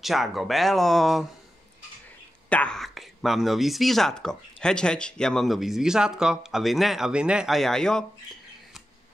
Čago Bélo. Tak, mám nový zvířátko. Heč, heč, já mám nový zvířátko a vy ne, a vy ne, a já jo.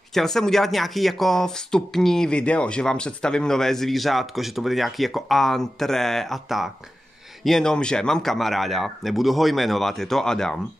Chtěl jsem udělat nějaký jako vstupní video, že vám představím nové zvířátko, že to bude nějaký jako antré a tak. Jenomže mám kamaráda, nebudu ho jmenovat, je to Adam.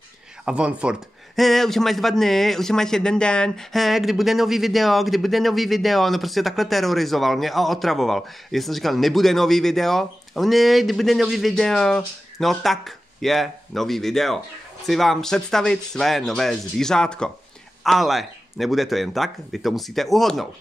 A on furt, he, už máš dva dny, už máš jeden den, he, kdy bude nový video, kdy bude nový video, no prostě takhle terorizoval mě a otravoval. Já jsem říkal, nebude nový video, o ne, kdy bude nový video, no tak je nový video. Chci vám představit své nové zvířátko. Ale nebude to jen tak, vy to musíte uhodnout.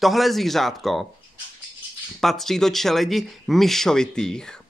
Tohle zvířátko patří do čeledi myšovitých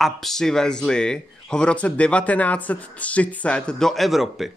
a přivezli ho v roce 1930 do Evropy.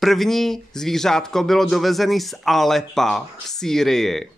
První zvířátko bylo dovezený z Alepa v Sýrii.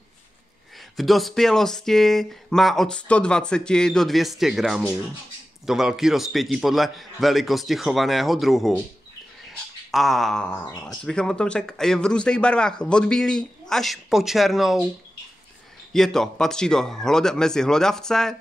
V dospělosti má od 120 do 200 gramů. To velký rozpětí podle velikosti chovaného druhu. A co bychom o tom řekl? Je v různých barvách, od bílý až po černou. Je to, patří do hloda, mezi hlodavce,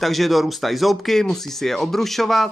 takže dorůstají zoubky, musí si je obrušovat.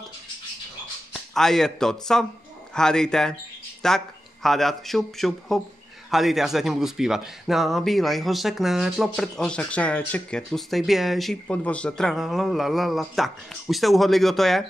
A je to co? Hádejte. Tak, hádat, šup, šup, hop. Hádejte, já se zatím budu zpívat. Na bílej hoře knet, loprt ořek, řeček je tlustej, běží po dvoře, tra, la, la, la, la. Tak, už jste uhodli, kdo to je?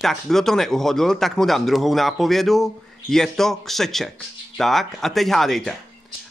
Tak, kdo to neuhodl, tak mu dám druhou nápovědu. Je to křeček. Tak, a teď hádejte.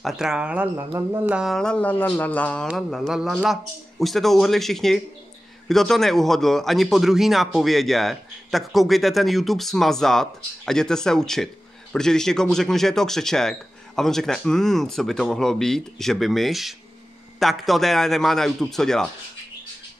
A tra la la la la la la la la la la la la la la. Už jste to uhodli všichni? Kdo to neuhodl ani po druhý nápovědě, tak koukejte ten YouTube smazat a jděte se učit. Protože když někomu řeknu, že je to křeček, a on řekne, mm, co by to mohlo být, že by myš, tak to teda nemá na YouTube co dělat.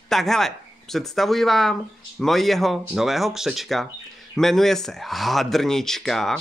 Tak hele, představuji vám mojeho nového křečka. Jmenuje se Hadrnička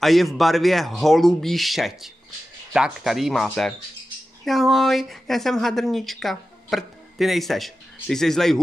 a je v barvě holubí šeť. Tak, tady máte. Ahoj, já jsem Hadrnička. Prd, ty nejseš. Ty jsi zlej.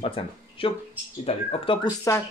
Pojď sem. Šup, ty tady oktopusce.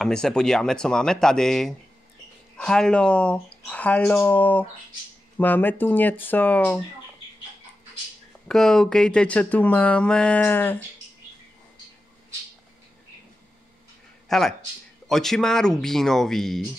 A my se podíváme, co máme tady. Halo, halo, máme tu něco. Koukejte, co tu máme. Hele, oči má rubínový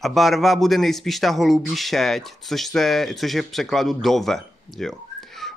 a barva bude nejspíš ta holubí šeť, což, se, což je v překladu dove. Jo.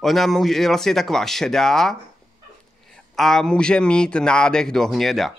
Ona může, je vlastně taková šedá a může mít nádech do hněda.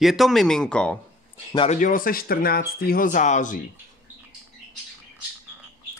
Je to miminko, narodilo se 14. září.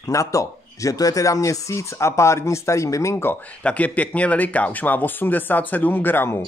Na to, že to je teda měsíc a pár dní starý miminko, tak je pěkně veliká, už má 87 gramů,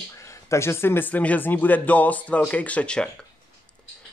takže si myslím, že z ní bude dost velký křeček.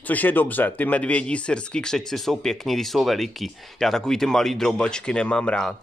Což je dobře, ty medvědí syrský křečci jsou pěkní, když jsou veliký. Já takový ty malý drobačky nemám rád.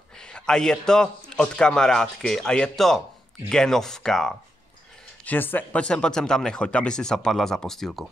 A je to od kamarádky a je to genovka. Že se, pojď sem, pojď sem, tam nechoď, tam by si zapadla za postýlku.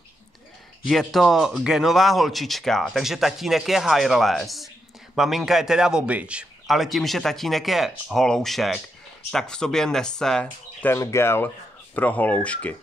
Je to genová holčička, takže tatínek je hireless. Maminka je teda obyč, ale tím, že tatínek je holoušek, tak v sobě nese ten gel pro holoušky.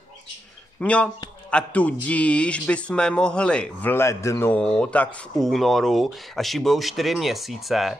No, a tudíž bychom mohli v lednu, tak v únoru, až jí budou čtyři měsíce,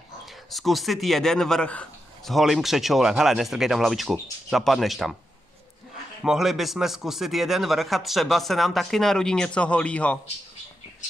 zkusit jeden vrch s holým křečoulem. Hele, nestrkej tam hlavičku, zapadneš tam. Mohli bychom zkusit jeden vrch a třeba se nám taky narodí něco holího.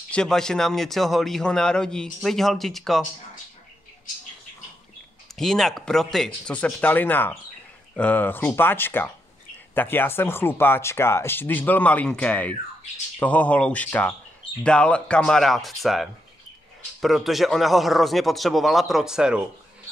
Třeba se nám něco holího narodí. Vidí, holčičko. Jinak pro ty, co se ptali na uh, chlupáčka, tak já jsem chlupáčka, ještě když byl malinký, toho holouška, dal kamarádce, protože ona ho hrozně potřebovala pro dceru.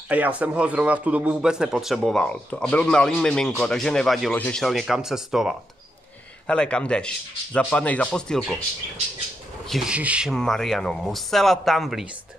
A já jsem ho zrovna v tu dobu vůbec nepotřeboval. To, a byl malý miminko, takže nevadilo, že šel někam cestovat. Hele, kam jdeš? Zapadneš za postýlku. Ježíš Mariano, musela tam vlíst.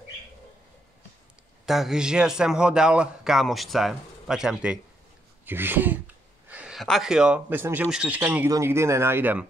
Takže jsem ho dal kámošce. Pojď sem ty. Ježiš. Ach jo, myslím, že už křečka nikdo nikdy nenajdem.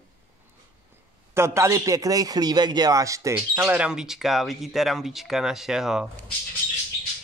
To tady pěkný chlívek děláš ty. Hele rambička, vidíte rambička našeho.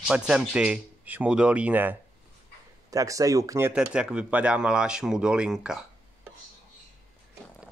Pojď sem ty, šmudolíne. Tak se jukněte, jak vypadá malá šmudolinka.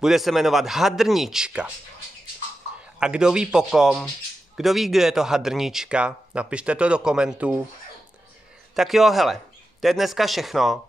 Bude se jmenovat Hadrnička. A kdo ví pokom, Kdo ví, kdo je to hadrnička? Napište to do komentů. Tak jo, hele, to je dneska všechno.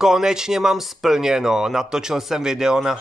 Konečně mám splněno. Natočil jsem video na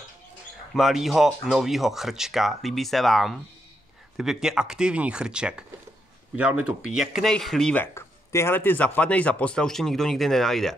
malýho novýho chrčka. Líbí se vám? Ty pěkně aktivní chrček. Udělal mi tu pěkný chlívek. Tyhle ty zapadnej za postel už nikdo nikdy nenajde.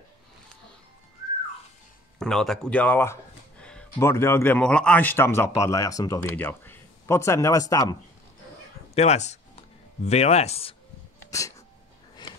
No, tak udělala bordel, kde mohla, až tam zapadla, já jsem to věděl. Pojď sem, nelez tam. Vylez. Vylez.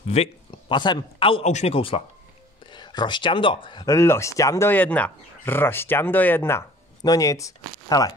Vy... Pojď sem. Au, a už mě kousla. Rošťando. Lošťando jedna. Rošťando jedna. No nic. Hele,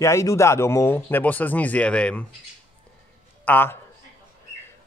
já jdu dát domů, nebo se z ní zjevím. A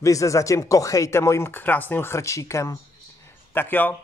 vy se zatím kochejte mojím krásným chrčíkem. Tak jo,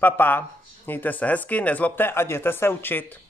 papa, mějte se hezky, nezlobte a jděte se učit.